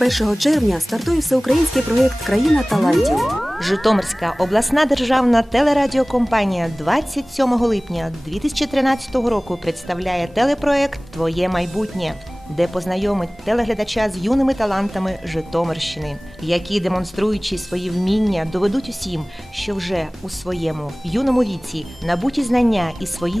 1 червня стартує всеукраїнський проєкт Країна талантів. Житомирська обласна державна телерадіокомпанія 27 липня 2013 року представляє телепроект Твоє майбутнє, де познайомить телеглядача з юними талантами Житомирщини, які, демонструючи свої вміння, доведуть усім, що вже у своєму юному віці набуті знання і свої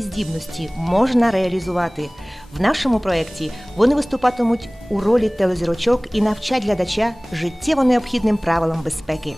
здібності можна реалізувати. В нашому проєкті вони виступатимуть у ролі телезірочок і навчать глядача життєво необхідним правилам безпеки.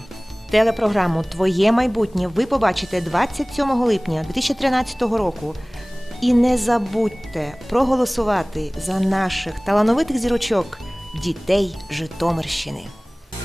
Телепрограму Твоє майбутнє ви побачите 27 липня 2013 року. І не забудьте проголосувати за наших талановитих зірочок дітей Житомирщини.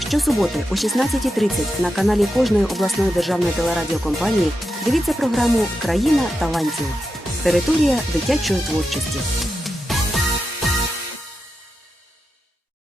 Щосуботи о 16.30 на каналі кожної обласної державної телерадіокомпанії дивіться програму Країна талантів. Територія дитячої творчості.